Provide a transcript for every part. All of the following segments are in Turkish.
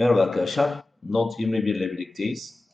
Merhaba arkadaşlar. Not 21 ile birlikteyiz.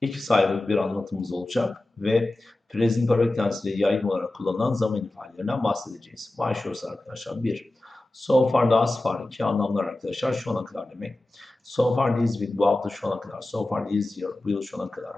İki sayfalık bir anlatımımız olacak ve present perfect tense ile yaygın olarak kullanılan zaman ifadelerinden bahsedeceğiz. Başlıyoruz arkadaşlar. 1. So far, thus far. iki anlamlar arkadaşlar. Şu ana kadar demek. So far this week, bu hafta şu ana kadar. So far this year, bu yıl şu ana kadar.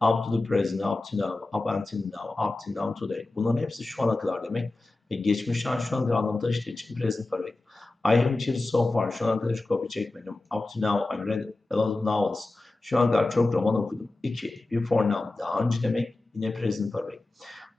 Up to the present, up to now, up until now, up to now today. Bunların hepsi şu ana kadar demek. Ve geçmişten şu ana kadar anlamı taşıdığı için present perfect. I have achieved so far. Şu ana kadar kopya çekmedim. Up to now I read a lot of novels. Şu ana kadar çok roman okudum. 2. Before now. Daha önce demek yine present perfect.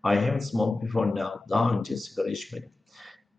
I haven't smoked before now. Daha önce sigara içmedim.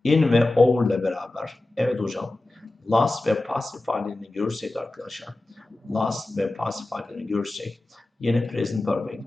In ve over ile beraber. Evet hocam. Last ve past ifadelerini görürsek arkadaşlar. Last ve past ifadelerini görürsek yine present perfect.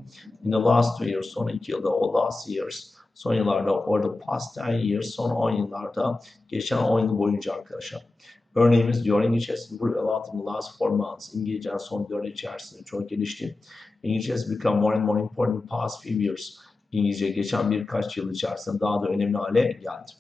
In the last two years. Son iki yılda o last years. Son yıllarda or the past 10 years. Son 10 yıllarda geçen 10 yıl boyunca arkadaşlar. Örneğimiz diyor İngilizce has improved a lot in the last 4 months. İngilizce son 4 ay içerisinde çok gelişti. İngilizce has become more and more important past few years. İngilizce geçen birkaç yıl içerisinde daha da önemli hale geldi.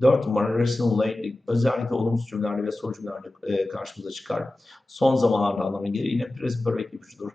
4 numara recent lately özellikle olumsuz cümlelerle ve soru cümlelerle e, karşımıza çıkar. Son zamanlarda anlamına gelir. Yine perfect ipucudur.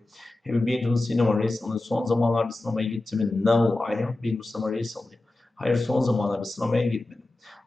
Have you been to the cinema recently? Son zamanlarda sinemaya gittim mi? No, I haven't been to cinema recently. Hayır son zamanlarda sinemaya gitmedim.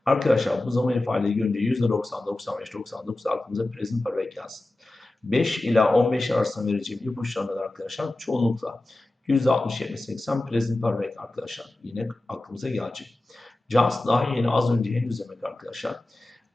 Arkadaşlar bu zaman ifadeyi görünce %90, 95, 99 aklımıza present perfect gelsin. 5 ila 15 arasında vereceğim ipuçlarından arkadaşlar çoğunlukla %60, 70, 80 present perfect arkadaşlar. Yine aklımıza gelecek. Just daha yeni az önce henüz demek arkadaşlar.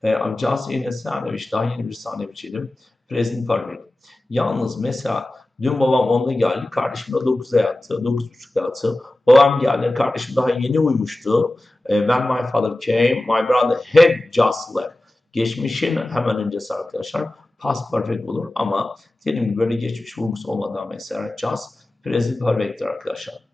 E, just yeni sandwich daha yeni bir sandwich yedim. Present perfect. Yalnız mesela dün babam 10'da geldi. Kardeşim de 9'da yattı. 9.30'da yattı. Babam geldi. Kardeşim daha yeni uyumuştu. E, when my father came, my brother had just left. Geçmişin hemen öncesi arkadaşlar. Past perfect olur ama dediğim gibi böyle geçmiş vurgusu olmadan mesela just present perfect'tir arkadaşlar.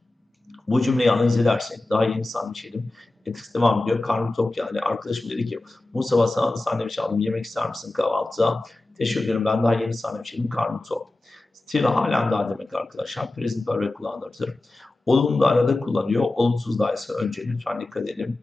Bu cümleyi analiz edersek daha yeni sandviç yedim. Etkisi devam ediyor. Karnım tok yani. Arkadaşım dedi ki Mustafa sana da sandviç aldım. Yemek ister misin kahvaltıda? Teşekkür ederim. Ben daha yeni sandviç yedim. Karnım tok. Still halen daha demek arkadaşlar. Present perfect kullanılır. Olumlu da arada kullanıyor. Olumsuz da ise önce lütfen dikkat edelim.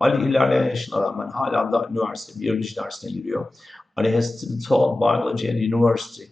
Ali ilerleyen yaşına rağmen hala da üniversite, biyoloji dersine giriyor. Ali has still taught biology at university.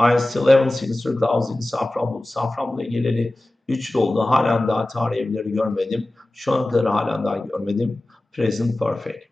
I still haven't seen Sir Claus in Safranbolu. Safranbolu'ya geleli 3 yıl oldu. Halen daha tarih evleri görmedim. Şu ana kadar halen daha görmedim. Present perfect.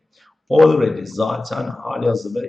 Already zaten hali hazırda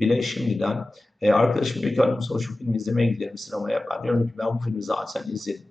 bile şimdiden e, arkadaşım diyor ki "Hadi Mustafa şu filmi izlemeye gidelim sinemaya. Ben diyorum ki ben bu filmi zaten izledim.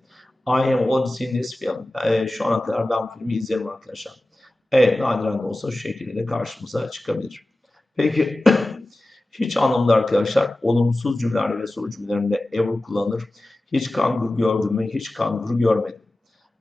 I have already seen this film. E, şu ana kadar ben bu filmi izlerim arkadaşlar. Evet nadiren de olsa şu şekilde de karşımıza çıkabilir. Peki hiç anlamda arkadaşlar olumsuz cümlelerde ve soru cümlelerinde ever kullanılır. Hiç kanguru gördüm mü? Hiç kanguru görmedim.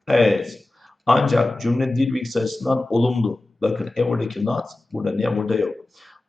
Evet. Ancak cümle dil bilgisi açısından olumlu. Bakın ever'daki not burada never'da yok.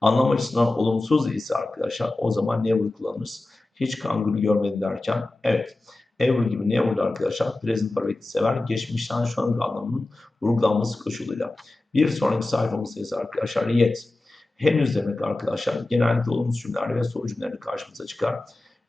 Anlam açısından olumsuz ise arkadaşlar o zaman never kullanırız. Hiç kanguru görmedim derken evet. Ever gibi never'da arkadaşlar present perfect'i sever. Geçmişten şu anki anlamının vurgulanması koşuluyla. Bir sonraki sayfamız ise arkadaşlar yet. Henüz demek arkadaşlar genellikle olumsuz cümleler ve soru cümleleri karşımıza çıkar.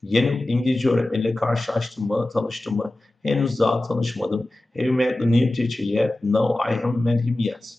Yeni İngilizce öğretmeniyle karşılaştım mı, tanıştım mı? Henüz daha tanışmadım. Have you met the new teacher yet? No, I haven't met him yet.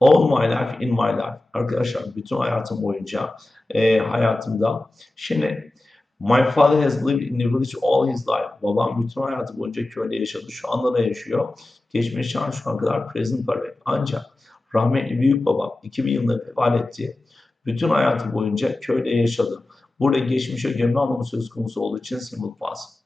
All my life in my life. Arkadaşlar bütün hayatım boyunca e, hayatımda. Şimdi my father has lived in the village all his life. Babam bütün hayatı boyunca köyde yaşadı. Şu anda da yaşıyor. Geçmişten şu ana kadar present perfect. Ancak rahmetli büyük babam 2000 yılında vefat etti. Bütün hayatı boyunca köyde yaşadı. Burada geçmişe gömme anlamı söz konusu olduğu için simple past.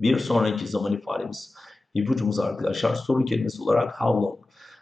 Bir sonraki zaman ifademiz, ipucumuz arkadaşlar soru kelimesi olarak how long.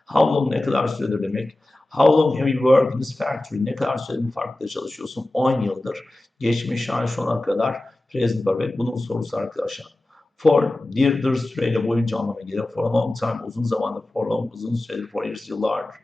How long ne kadar süredir demek? How long have you worked in this factory? Ne kadar süredir bu fabrikada çalışıyorsun? 10 yıldır. Geçmiş an şu ana kadar present perfect. Bunun sorusu arkadaşlar. For, dear'dır süreyle boyunca anlamına gelir. For a long time, uzun zamandır. For long, uzun süredir. For years, yıllardır.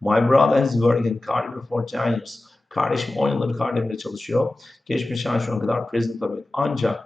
My brother has worked in Cardiff for 10 years. Kardeşim 10 yıldır Cardiff'de çalışıyor. Geçmiş an şu ana kadar present perfect. Ancak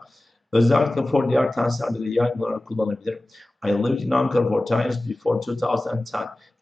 özellikle for diğer tenslerde de yaygın olarak kullanabilir. I lived in Ankara for 10 years before 2010.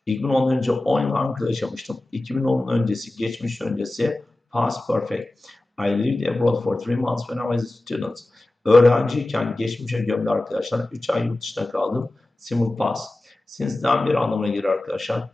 2010 önce 10 yıl Ankara'da yaşamıştım. 2010'un öncesi, geçmiş öncesi past perfect. I lived abroad for 3 months when I was a student. Öğrenciyken geçmişe gömdü arkadaşlar. 3 ay yurt dışında kaldım. Simple past. Since'den bir anlamına gelir arkadaşlar.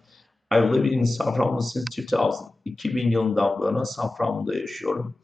I live in Safranbolu since 2000. 2000 yılından bu yana Safranbolu'da yaşıyorum.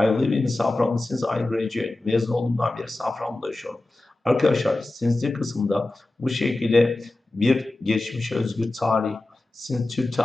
I live in Safranbolu since I graduated. Mezun olduğumdan beri Safranbolu'da yaşıyorum. Arkadaşlar since kısmında bu şekilde bir geçmişe özgü tarih, since 2000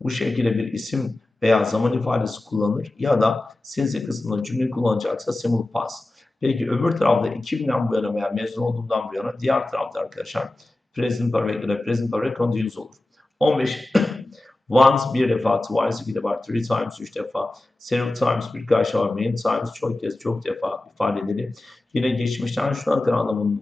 bu şekilde bir isim veya zaman ifadesi kullanır ya da since kısmında cümle kullanacaksa simple past. Peki öbür tarafta 2000'den bu yana veya mezun olduğumdan bu yana diğer tarafta arkadaşlar present perfect ile present perfect continuous olur. 15 Once bir defa, twice iki defa, three times üç defa, several times birkaç defa, many times çok kez, çok defa ifadeleri yine geçmişten şu ana kadar anlamının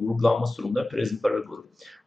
vurgulanması durumunda present perfect olur.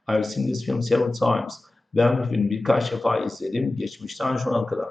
I've seen this film several times. Ben bu filmi birkaç defa izledim geçmişten şu ana kadar.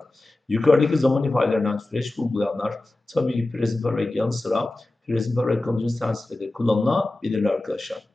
Yukarıdaki zaman ifadelerinden süreç vurgulayanlar tabii ki present perfect yanı sıra present perfect continuous tense'de de kullanılabilirler arkadaşlar.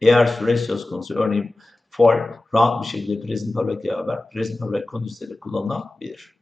Eğer süreç söz konusu örneğin for rahat bir şekilde present perfect ile beraber present perfect de kullanılabilir.